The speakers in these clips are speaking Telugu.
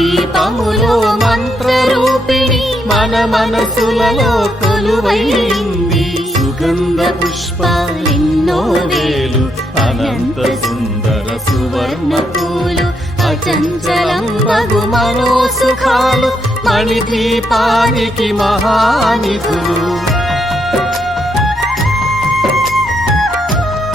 దీపములో మంత్రరూపిణి మన మనసులలో కొలువైంది సుగంధ పుష్పాలెన్నో వేలు అనంత సుందర సువర్ణ పూలు అచంచలం బగు మనో సుఖాలు మణి ద్వీపానికి మహానిధులు.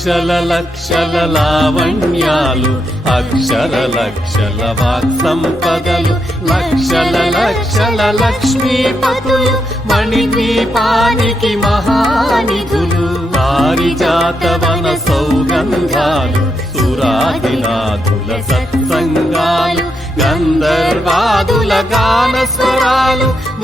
లక్షల లక్షల లావణ్యాలు అక్షర లక్షల వాక్ సంపదలు లక్షల లక్షల లక్ష్మీపతులు మణిద్వీపానికి మహానిధులు పారిజాతవన సౌగంధాలు సురాదినాథుల సత్సంగాలు గంధర్వాదుల గాన స్వరాలు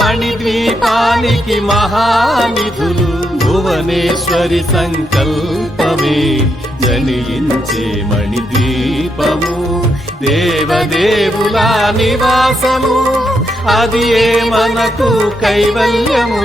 మణిద్వీపానికి మహానిధులు. భువనేశ్వరి సంకల్పమే జనించే మణిదీపము. దేవదేవుల నివాసము అది ఏ మనకు కైవల్యము?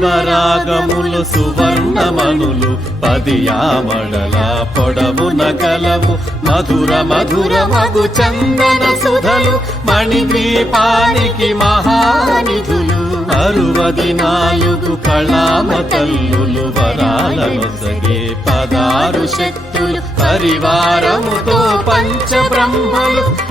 పద్మరాగములు సువర్ణమనులు పదియామడల పొడవున కలవు మధుర మధుర మగు చందన సుధలు మణిద్వీపానికి మహానిధులు అరువది నాలుగు కళామ తల్లులు వరాలనొసగే పదారు శక్తులు పరివారముతో పంచ బ్రహ్మలు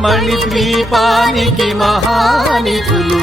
మణిద్వీపానికి మహానిధులు.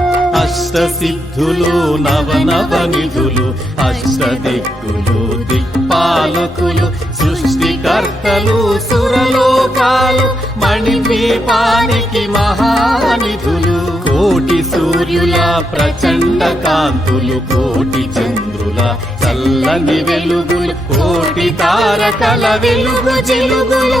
సిద్ధులు నవనవ నిధులు అష్టదిక్కులు దిక్పాలకులు సృష్టికర్తలు సురలోకాలు మణిద్వీపానికి మహానిధులు కోటి సూర్యుల ప్రచండ కాంతులు కోటి చంద్రుల చల్లని వెలుగులు కోటి తారకల వెలుగు జిలుగులు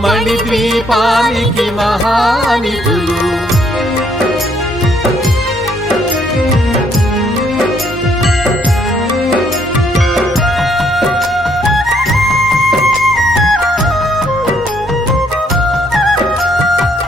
మణిద్వీపానికి మహానిధులు.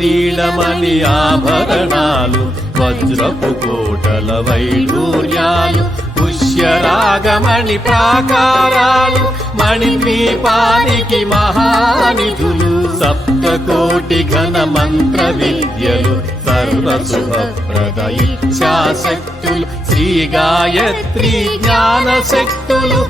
నీలమణి ఆభరణాలు వజ్రపు కోటల వైడూర్యాలు పుష్యరాగమణి ప్రాకారాలు మణిద్వీపానికి మహానిధులు సప్తకోటి ఘన మంత్ర విద్యలు సర్వశుభప్రద ఇచ్ఛాశక్తులు శ్రీ గాయత్రి జ్ఞాన శక్తులు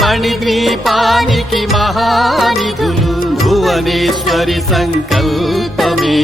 మణిద్వీపానికి మహానిధులు భువనేశ్వరి సంకల్పమే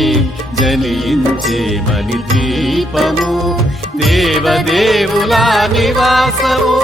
జనించే మణిద్వీపము. దేవదేవుల నివాసము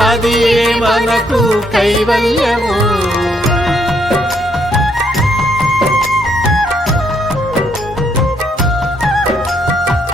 అది మనకు కైవల్యము?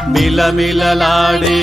మిలమిలలాడే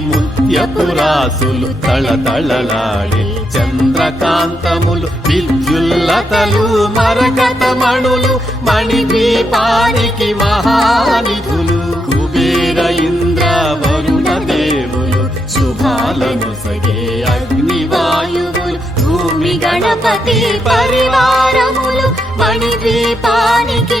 ముత్యపురాసులు తళతళలాడే చంద్రకాంతములు విద్యుల్లతలు మరకతమణులు మణిద్వీపానికి మహానిధులు. కుబేర ఇంద్ర వరుణ దేవులు శుభాలను సగే అగ్నివాయువులు భూమి గణపతి పరివారములు మణిద్వీపానికి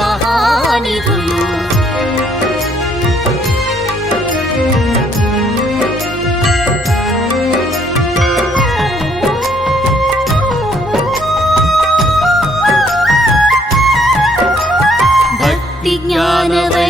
మహానిధులు.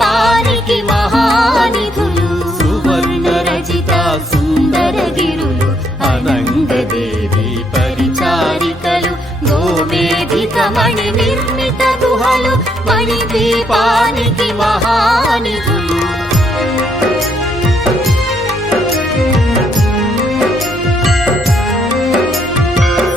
మణిద్వీపానికి మహానిధులు సువర్ణ రచిత సుందర గిరులు అనంగదేవి పరిచారికలు గోమేధిక మణి నిర్మిత గుహలు మణిద్వీపానికి మహానిధులు.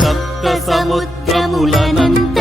సప్త సముద్రములనంత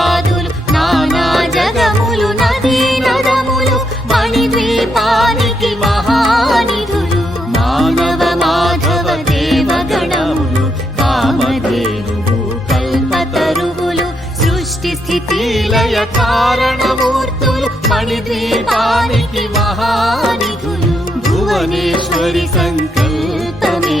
దేవగణములు కామధేనువు కల్పతరువులు సృష్టి స్థితి లయ కారణమూర్తులు మణిద్వీపానికి మహానిధులు భువనేశ్వరి సంకల్పమే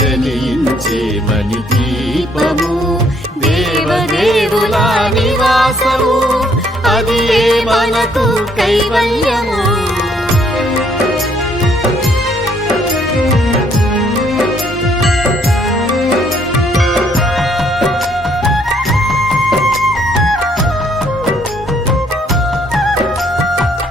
జనించే మణి దీపము దేవదేవుల నివాసము అది ఏ మనకు కైవల్యము?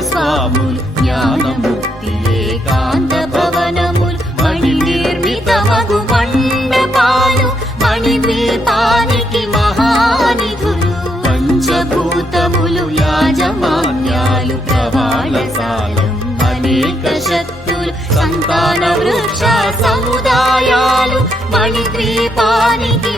స్వాములు జ్ఞానముక్తి ఏకాంత భవనములు మణి నిర్మితమగు మండపాలు మణి ద్వీపానికి మహానిధులు. పంచభూతములు యాజమాన్యాలు ప్రవాళశాలం అనేక శక్తులు సంతాన వృక్ష సముదాయాలు మణి ద్వీపానికి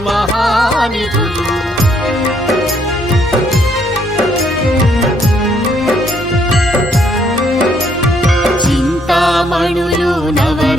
మహానిధులు.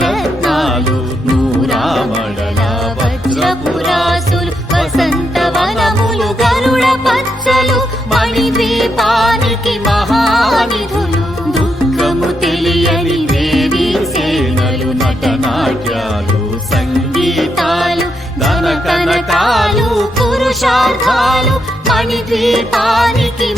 నవరత్నాలు నూరామణల వజ్రపురాసులు వసంతవనములు గరుడ పచ్చలు మణిద్వీపానికి మహానిధులు. దుఃఖము తెలియని దేవి సేనలు నటనాట్యాలు సంగీతాలు ధన కనకాలు పురుషార్థాలు మణిద్వీపానికి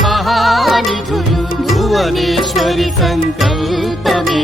మహానిధులు. భువనేశ్వరి సంకల్పమే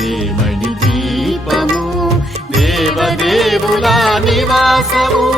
జనించే దీపము. దేవదేవుల నివాసము.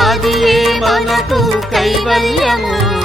అది మనకు కైవల్యము?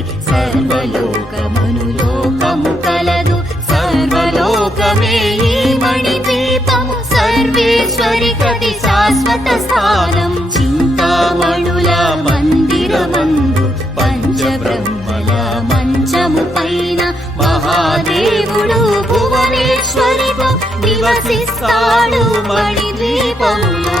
సర్వేశ్వరి కతి శాశ్వత స్థానం. చింతామణుల మందిరమందు పంచబ్రహ్మల మంచము పైన మహాదేవుడు భువనేశ్వరితో నివసిస్తాడు మణిద్వీపంలో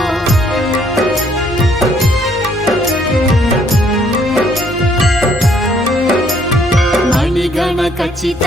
ఖచ్చిత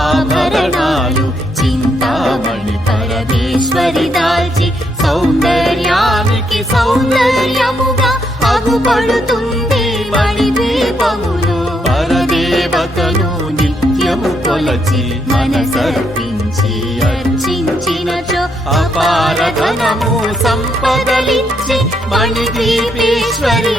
ఆభరణాలు. చింతామణి పరమేశ్వరి దాల్చి సౌందర్యానికి సౌందర్యముగా అగుపడుతుంది మణి దీపములో పరదేవతను నిత్యము కొలచి మనసర్పించి అర్చించినచో అపార ధనము సంపదలిచ్చి మణి దీపేశ్వరి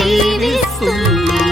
దీవిస్తుంది.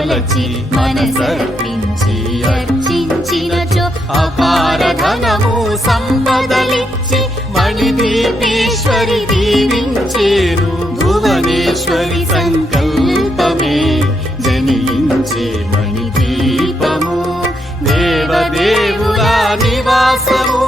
కొలచి మనసర్పించి అర్చించినచో అపార ధనము సంపదలిచ్చి మణిదీపేశ్వరి దీవించేరు. భువనేశ్వరి సంకల్పమే జనించే మణిదీపము. దేవదేవుల నివాసము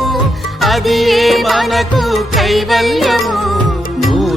అది మనకు కైవల్యము.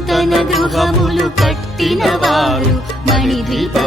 నూతన గృహములు కట్టిన వారు మణిదీప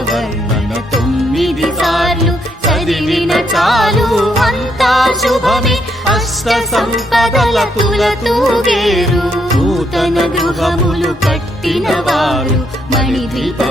తొమ్మిది సార్లు చదివిన చాలు. అంతా శుభమే. అష్ట సంపదల తులతూగేరు నూతన గృహములు కట్టిన వారు మణిదీప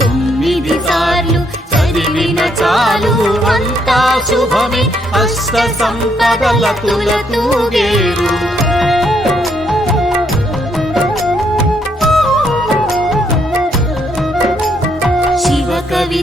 తొమ్మిది సార్లు చదివిన చాలు. అంతా శుభమే. అష్ట సంపదల తులతూగేరు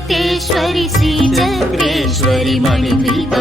కవితేశ్వరి శ్రీ చక్రేశ్వరి మణిద్వీప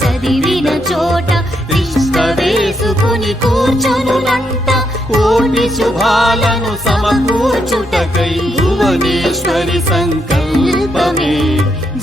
చదివిన చోట తిష్ట వేసుకుని కూర్చొనులంట కోటి శుభాలను సమకూర్చుటకై భువనేశ్వరి సంకల్పమే.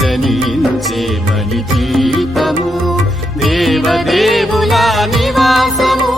జనించే మణిదీపము దేవదేవుల నివాసము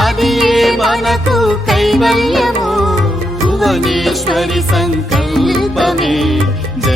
అది మనకు కైవల్యము. భువనేశ్వరి సంకల్ప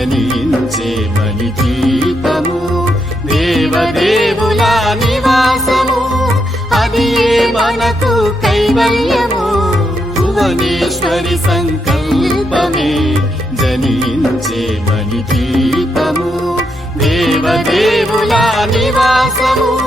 జనించే గీతము దేవదేవుల నివాసము. అది మనకు కైవల్యము? భువనేశ్వరి సంకల్పమే. జనించే గీతము దేవదేవుల నివాసము.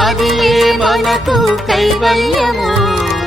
అది మనకు కైవల్యము?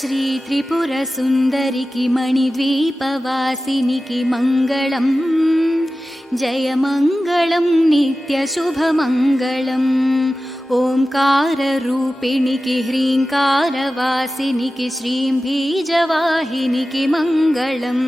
श्रीत्रिपुरसुन्दरि कि मणिद्वीपवासिनिकि मङ्गलम्। जयमङ्गलं नित्यशुभमङ्गलम्। ओङ्काररूपिणि कि ह्रीङ्कारवासिनिकी श्रीं बीजवाहिनि किमङ्गलं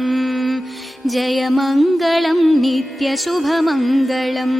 जय मङ्गलं नित्यशुभमङ्गलम्।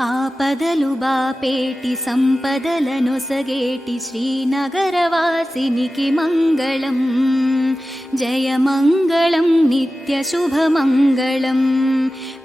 ఆపదలు బాపేటి సంపదలను సగేటి శ్రీనగరవాసినికి మంగళం. జయ మంగళం నిత్య శుభమంగళం.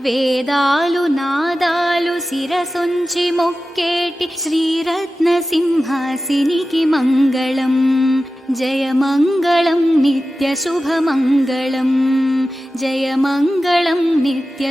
వేదాలు నాదాలు శిరసొంచి మొక్కేటి శ్రీరత్న సింహాసినికి మంగళం. జయ మంగళం నిత్య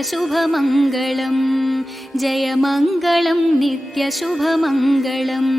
శుభమంగళం. जयमङ्गलं नित्यशुभमङ्गलम्।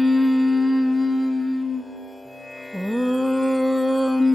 ॐ